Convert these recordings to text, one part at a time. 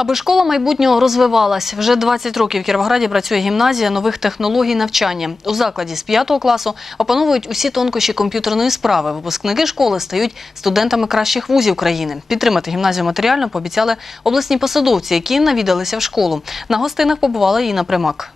Аби школа майбутнього розвивалась, вже 20 років в Кіровограді працює гімназія нових технологій навчання. У закладі з 5 класу опановують усі тонкощі комп'ютерної справи. Випускники школи стають студентами кращих вузів країни. Підтримати гімназію матеріально пообіцяли обласні посадовці, які навідалися в школу. На гостинах побувала Інна Примак.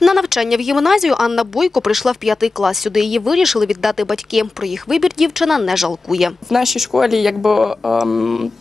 На навчання в гімназію Анна Бойко прийшла в п'ятий клас. Сюди її вирішили віддати батьки. Про їх вибір дівчина не жалкує. В нашій школі якби ем,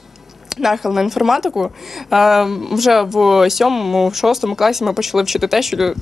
нахил на інформатику. Ем, вже в сьомому, шостому класі ми почали вчити те, що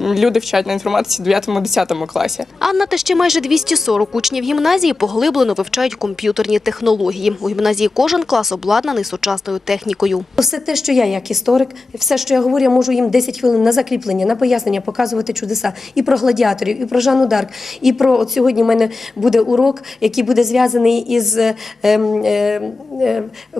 люди вчать на інформатиці в 9-10 класі. Анна та ще майже 240 учнів гімназії поглиблено вивчають комп'ютерні технології. У гімназії кожен клас обладнаний сучасною технікою. Все те, що я як історик, все, що я говорю, я можу їм 10 хвилин на закріплення, на пояснення, показувати чудеса і про гладіаторів, і про Жанну Дарк, і про от сьогодні в мене буде урок, який буде зв'язаний із е, ем, е, е,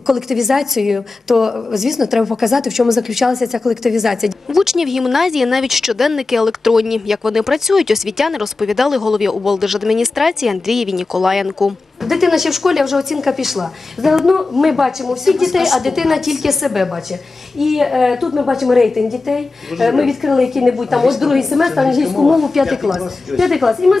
колективізацією. То звісно, треба показати, в чому заключалася ця колективізація. В учнів гімназії навіть щоденники електронні. Як вони працюють, освітяни розповідали голові облдержадміністрації Андрієві Ніколаєнку. Дитина ще в школі, а вже оцінка пішла. Заодно ми бачимо всіх дітей, а дитина тільки себе бачить. І е, тут ми бачимо рейтинг дітей. Е, ми відкрили який-небудь там ось другий семестр англійську мову, п'ятий клас. П'ятий клас. І ми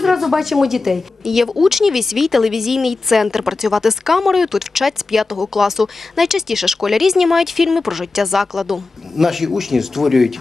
зразу бачимо дітей. Є в учнів і свій телевізійний центр. Працювати з камерою тут вчать з п'ятого класу. Найчастіше школярі знімають фільми про життя закладу. Наші учні створюють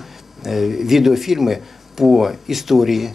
відеофільми по історії,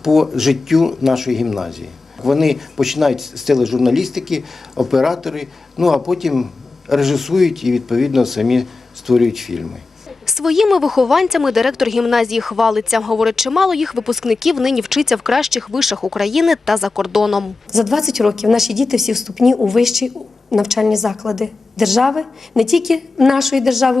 по життю нашої гімназії. Вони починають з тележурналістики, оператори, ну а потім режисують і відповідно самі створюють фільми. Своїми вихованцями директор гімназії хвалиться. Говорить, чимало їх випускників нині вчиться в кращих вишах України та за кордоном. За 20 років наші діти всі вступні у вищі навчальні заклади держави, не тільки нашої держави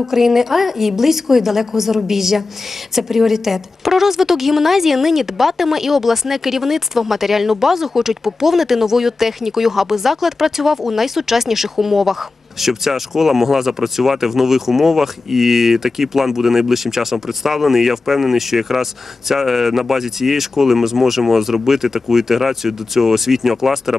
України, а і близького і далекого зарубіжжя. Це пріоритет. Про розвиток гімназії нині дбатиме і обласне керівництво. Матеріальну базу хочуть поповнити новою технікою, аби заклад працював у найсучасніших умовах. Щоб ця школа могла запрацювати в нових умовах, і такий план буде найближчим часом представлений. І Я впевнений, що якраз ця е, на базі цієї школи ми зможемо зробити таку інтеграцію до цього освітнього кластера,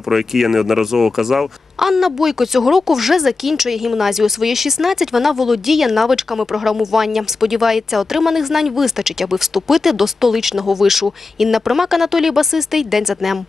про який я неодноразово казав. Анна Бойко цього року вже закінчує гімназію. У свої 16 вона володіє навичками програмування. Сподівається, отриманих знань вистачить, аби вступити до столичного вишу. Інна Примак, Анатолій Басистий. День за днем.